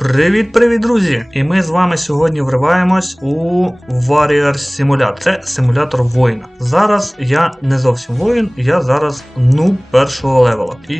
Привіт-привіт, друзі! І ми з вами сьогодні вриваємось у Warrior Simulator. Це симулятор воїна. Зараз я не зовсім воїн, я зараз нуб першого левела. І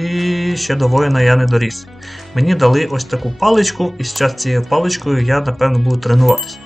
ще до воїна я не доріс. Мені дали ось таку паличку, і зараз цією паличкою я напевно буду тренуватися.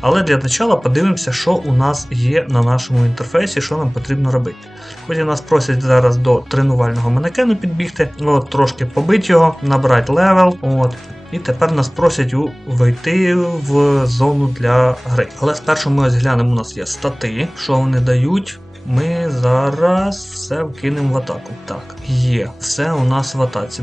Але для початку подивимося, що у нас є на нашому інтерфейсі, що нам потрібно робити. Хоч нас просять зараз до тренувального манекену підбігти, от, трошки побити його, набрати левел. От. І тепер нас просять вийти в зону для гри. Але спершу ми ось глянемо, у нас є стати, що вони дають. Ми зараз все вкинемо в атаку. Так, є. Все у нас в атаці.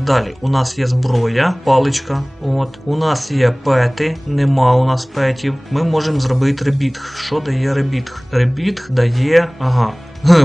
Далі у нас є зброя, паличка. От. У нас є пети, нема у нас петів. Ми можемо зробити ребітг. Що дає ребітг? Ребітг дає. Ага.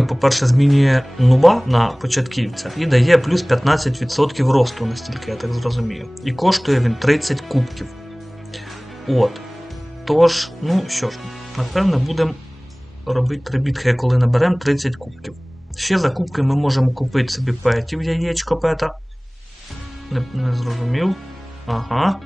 По-перше, змінює нуба на початківця і дає плюс 15% росту, настільки я так зрозумію. І коштує він 30 кубків. От. Тож, ну що ж, напевне, будемо робити трибітки, коли наберемо 30 кубків. Ще за кубки ми можемо купити собі петів, яєчко пета. Не, не зрозумів. Ага.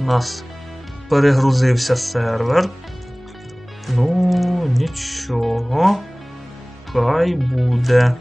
У нас перегрузився сервер. Ну, нічого. Хай буде.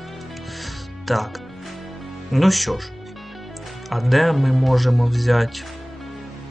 Так. Ну що ж. А де ми можемо взяти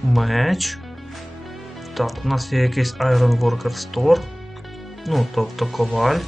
меч? Так, у нас є якийсь Iron Worker Store. Ну, тобто коваль.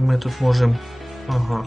Ми тут можемо. Ага.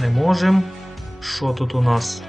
Не можемо. Що тут у нас?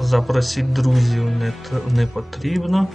Запросіть друзів не, не потрібно.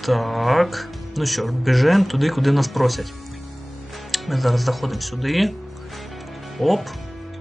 Так. Ну що ж, біжимо туди, куди нас просять. Ми зараз заходимо сюди. Оп.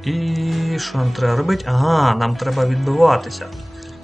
І що нам треба робити? Ага, нам треба відбиватися.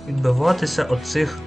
Відбиватися оцих.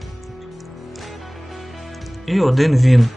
І один він.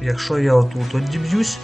Якщо я отут от діб'юсь.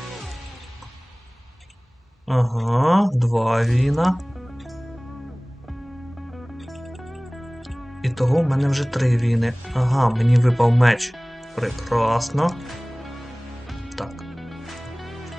Ага, два віна. І того в мене вже три віни. Ага, мені випав меч. Прекрасно. Так.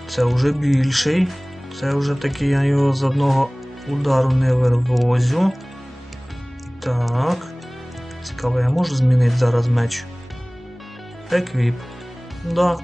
Це вже більший. Це вже такий я його з одного удару не вивозю. Так. Цікаво, я можу змінити зараз меч. Еквіп. Да.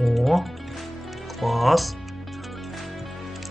О. Клас.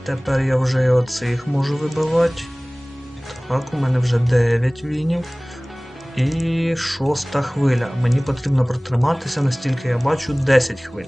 Тепер я вже і оцих можу вибивати. Так, у мене вже 9 вінів. І шоста хвиля. Мені потрібно протриматися, настільки я бачу 10 хвиль.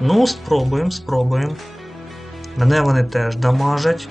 Ну, спробуємо, спробуємо. Мене вони теж дамажать.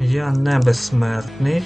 Я не безсмертний.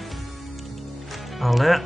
Але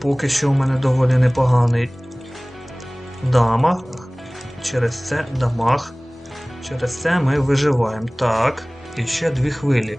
поки що у мене доволі непоганий дамаг. Через це дамаг. Через це ми виживаємо. Так, і ще дві хвилі.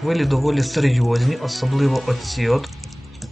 Хвилі доволі серйозні, особливо оці от.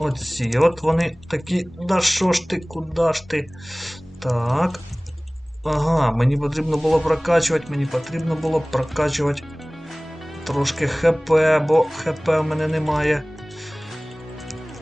Оці от вони такі. Да що ж ти, куди ж ти? Так. Ага, мені потрібно було прокачувати, мені потрібно було прокачувати трошки ХП, бо ХП в мене немає.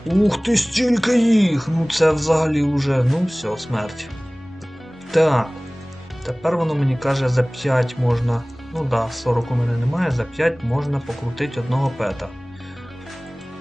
Ух ти, стільки їх! Ну це взагалі вже, ну все, смерть. Так. Тепер воно мені каже, за 5 можна. Ну да, 40 у мене немає, за 5 можна покрутити одного пета.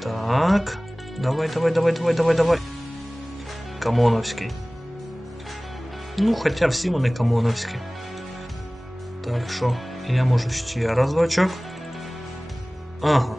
Так. Давай, давай, давай, давай, давай, давай. Камоновський. Ну, хоча всі вони камоновські. Так що, я можу ще разочок. Ага.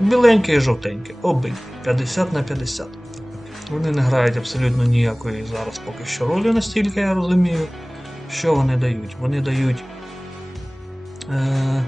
Біленький і жовтенький. Обидві. 50 на 50. Вони не грають абсолютно ніякої зараз поки що ролі, настільки я розумію. Що вони дають? Вони дають. Е,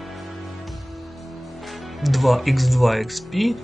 2x2 XP.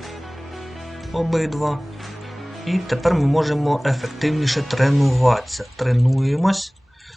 Обидва. І тепер ми можемо ефективніше тренуватися. Тренуємось.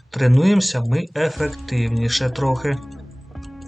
Тренуємося ми ефективніше трохи.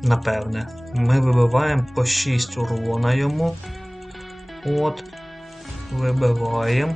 Напевне. Ми вибиваємо по 6 урона йому. От. Вибиваємо.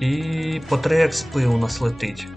І по 3 експи у нас летить.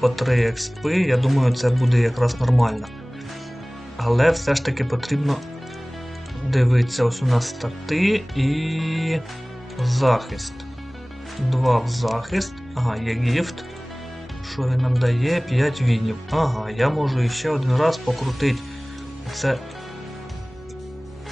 По 3 експи, я думаю, це буде якраз нормально. Але все ж таки потрібно дивитися, ось у нас стати і захист. Два в захист. Ага, є гіфт. Що він нам дає? 5 вінів. Ага, я можу іще один раз покрутити. Це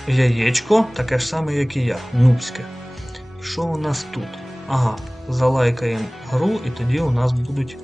яєчко, таке ж саме, як і я, нубське. Що у нас тут? Ага, залайкаємо гру, і тоді у нас будуть.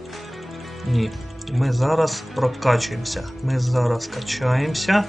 Ні. Ми зараз прокачуємося. Ми зараз качаємося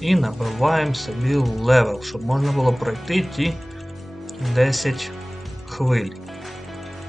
і набиваємо собі левел, щоб можна було пройти ті 10 хвиль.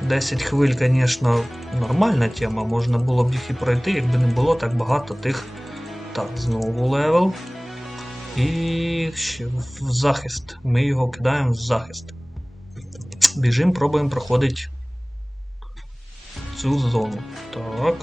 10 хвиль, звісно, нормальна тема, можна було б їх і пройти, якби не було так багато тих. Так, знову левел. І в захист. Ми його кидаємо в захист. Біжимо, пробуємо проходити цю зону. Так.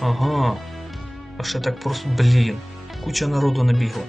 Ага. А ще так просто. Блін. Куча народу набігла.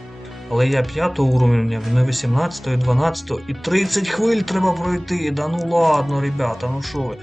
Але я 5 уровня, він 18, 12 і 30 хвиль треба пройти. Да ну ладно, ребята, ну що ви?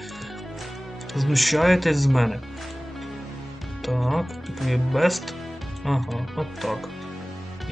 Знущаєтесь з мене. Так, best. Ага, от так.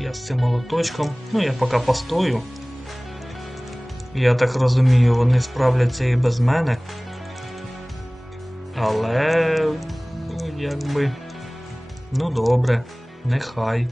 Я з цим молоточком. Ну, я поки постою. Я так розумію, вони справляться і без мене. Але. Ну, якби. Ну добре, нехай.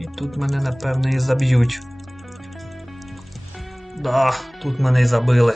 І тут мене, напевне, і заб'ють. Да, тут мене і забили.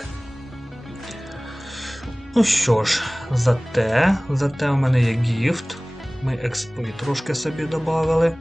Ну що ж, зате, зате у мене є гіфт. Ми експи трошки собі додали.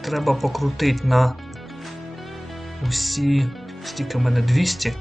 Треба покрутити на усі. Стільки в мене 200.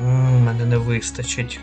М, мене не вистачить.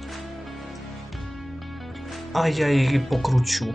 А я її покручу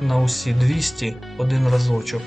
на усі 200 один разочок.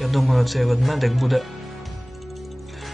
Я думаю, цей ведмедик буде.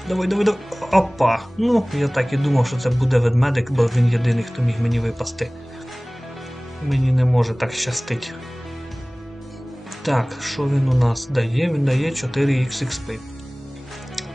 Давай, давай, давай. Опа! Ну, я так і думав, що це буде ведмедик, бо він єдиний, хто міг мені випасти. Мені не може так щастить. Так, що він у нас дає? Він дає 4 XXP.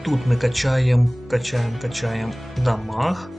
Тут ми качаємо, качаємо, качаємо дамаг.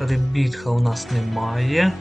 Ребітха у нас немає.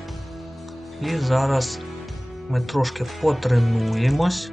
І зараз ми трошки потренуємось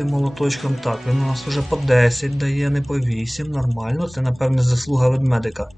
цим молоточком. Так, він у нас вже по 10 дає, не по 8, нормально. Це, напевне, заслуга ведмедика.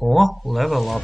О, левел ап.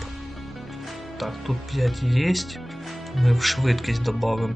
Так, тут 5 є. Ми в швидкість додамо.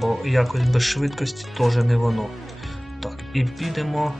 Бо якось без швидкості теж не воно. Так, і підемо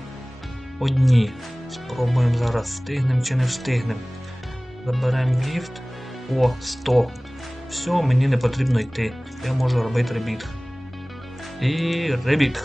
одні. Спробуємо зараз встигнемо чи не встигнемо. Заберемо гіфт. О, 100. Все, мені не потрібно йти. Я можу робити ребіт. І ребіт.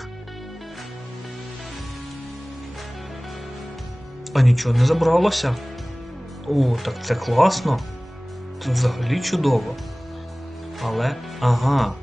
А нічого не забралося. О, так це класно. Це взагалі чудово. Але. Ага.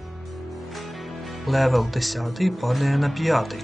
Левел 10 падає на 5.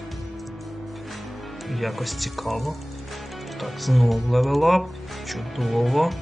Якось цікаво. Так, знову левелап. Чудово.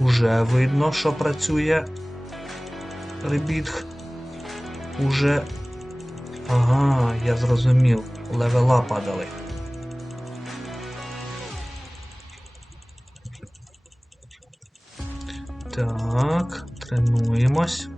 Уже видно, що працює ребітг уже. Ага, я зрозумів. Левела падали. Так, тренуємось.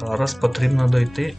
Зараз потрібно дойти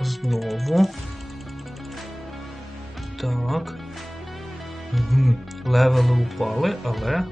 знову. Так. Угу. Левели упали, але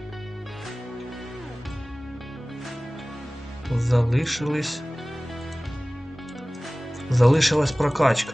залишились. Залишилась прокачка.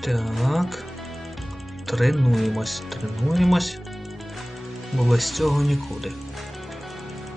Так. Тренуємось, тренуємось. Бо без цього нікуди.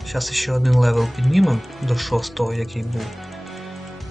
Зараз ще один левел піднімемо до шостого, який був.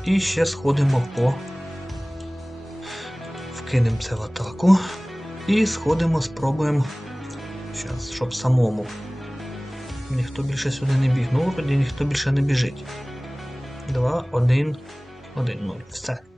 І ще сходимо по. Вкинемо це в атаку. І сходимо, спробуємо. Зараз, щоб самому. Ніхто більше сюди не біг. Ну, вроді ніхто більше не біжить. Det var Odin, Odin Molfseth.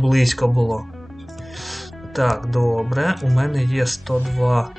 Близько було. Так, добре. У мене є 102.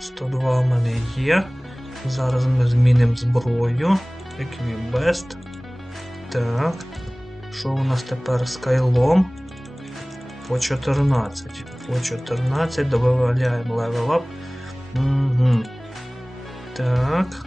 102 у мене є. Зараз ми змінимо зброю. Equibest. Так. Що у нас тепер з кайлом? По 14. По 14 додаємо левел up. Угу. Так.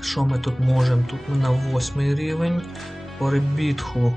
Що ми тут можемо? Тут ми на 8 рівень. По ребітху.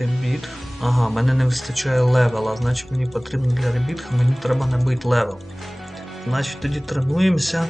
Ребітх. Ага, мене не вистачає левела, значить мені потрібно для ребітха, мені треба набити левел. Значить тоді тренуємося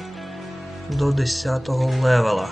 до 10 левела.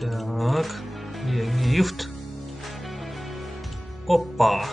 Так, є гіфт. Опа.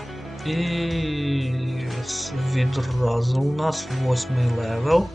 І відразу у нас восьмий левел.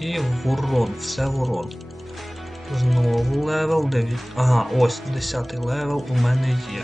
І в урон, все в урон. Знову левел 9. Ага, ось 10 левел у мене є.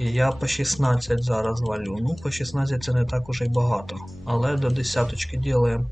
І я по 16 зараз валю. Ну, по 16 це не так уже й багато. Але до десяточки ділаємо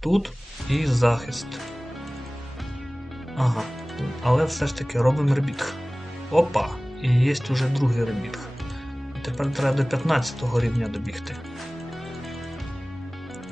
тут і захист. Ага. Але все ж таки робимо ребітх. Опа! І є уже другий ребітх. Тепер треба до 15 рівня добігти.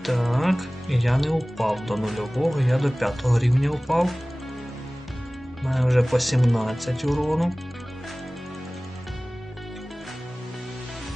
Так, я не упав до нульового, я до 5 рівня упав. У мене вже по 17 урону.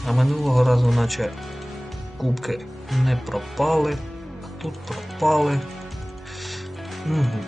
А минулого разу наче кубки не пропали, а тут пропали. Угу.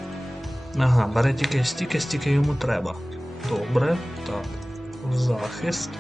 Ага, бере тільки стільки, стільки йому треба. Добре, так. Захист.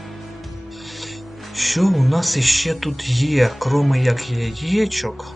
Що у нас іще тут є, кроме як яєчок?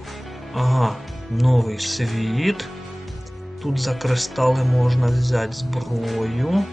Ага, новий світ. Тут за кристали можна взяти зброю.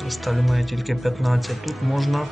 Кристаль має тільки 15. Тут можна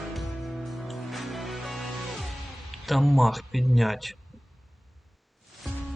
дамаг підняти.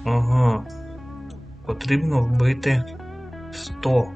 Ага. Потрібно вбити 100.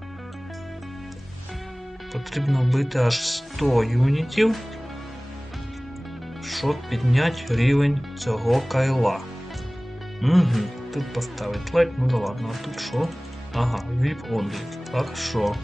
Потрібно вбити аж 100 юнітів, щоб підняти рівень цього кайла. Угу. Тут поставить лайк, ну да ладно, а тут що? Ага, VIP only. Хорошо.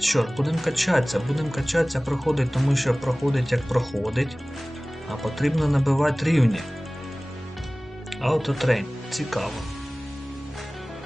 Що будемо качатися, будемо качатися, проходить, тому що проходить як проходить. А потрібно набивати рівні. Автотрейн. Цікаво.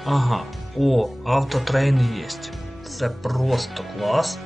Ага. О, автотрейн є. Це просто клас.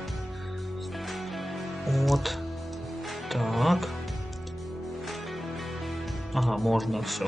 От. Так. Ага, можна все.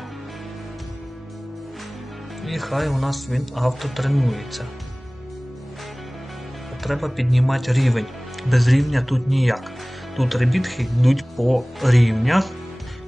І хай у нас він автотренується. Треба піднімати рівень. Без рівня тут ніяк. Тут ребітки йдуть по рівнях.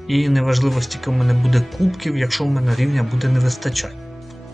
І неважливо, стільки в мене буде кубків, якщо в мене рівня буде не вистачати.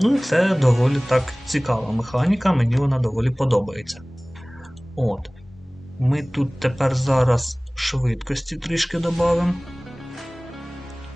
Ну, і це доволі так цікава механіка, мені вона доволі подобається. От. Ми тут тепер зараз швидкості трішки додамо.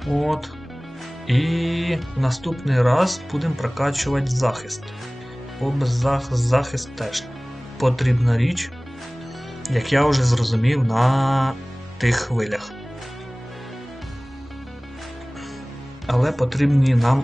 От. І наступний раз будемо прокачувати захист. Бо без зах... захист теж потрібна річ, як я вже зрозумів на тих хвилях. Але потрібні нам.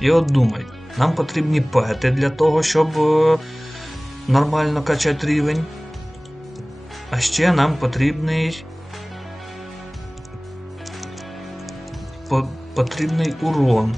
І от думай, нам потрібні пети для того, щоб е, нормально качати рівень. А ще нам потрібний. Потрібний урон.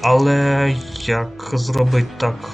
Але як зробити так?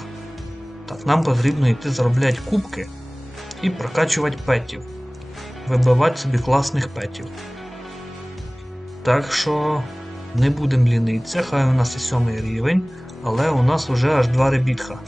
Так, нам потрібно йти заробляти кубки і прокачувати петів. Вибивати собі класних петів. Так що не будемо лінитися, хай у нас і сьомий рівень, але у нас вже аж два ребітха.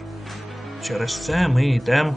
Через це ми йдемо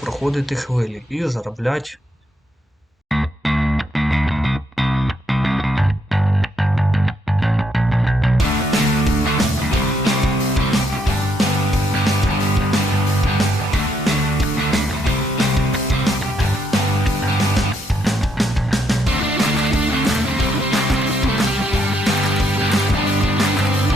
проходити хвилі і заробляти.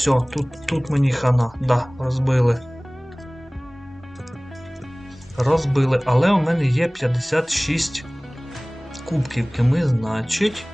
Все, тут, тут мені хана. Да, розбили. Розбили, але у мене є 56 кубків, і ми, значить,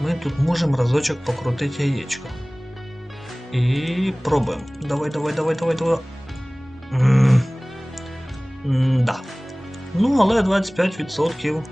ми тут можемо разочок покрутити яєчко. І пробуємо. Давай, давай, давай, давай, давай. М, Да. Ну, але 25%.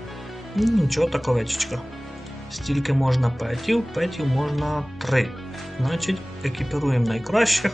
м, Нічого таковечечка. Стільки можна петів, петів можна 3. Значить, екіпіруємо найкращих.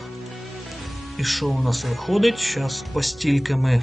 І що у нас виходить? Зараз постільки ми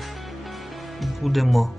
будемо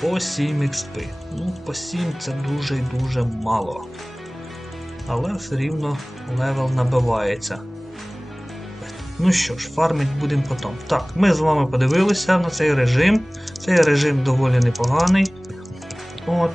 по 7 XP. Ну, по 7 це дуже і дуже мало. Але все рівно левел набивається. Ну що ж, фармить будемо потім. Так, ми з вами подивилися на цей режим. Цей режим доволі непоганий. От,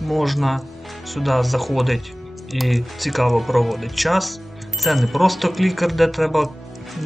можна сюди заходити і цікаво проводить час. Це не просто клікер, де треба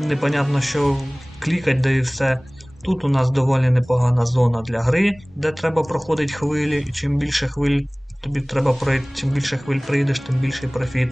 непонятно що клікати, де і все. Тут у нас доволі непогана зона для гри, де треба проходити хвилі, і чим більше хвиль тобі треба пройти, чим більше хвиль прийдеш, тим більший профіт.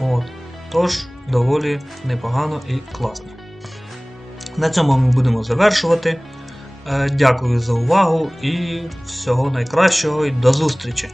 От. Тож, доволі непогано і класно. На цьому ми будемо завершувати. Е, Дякую за увагу і всього найкращого і до зустрічі!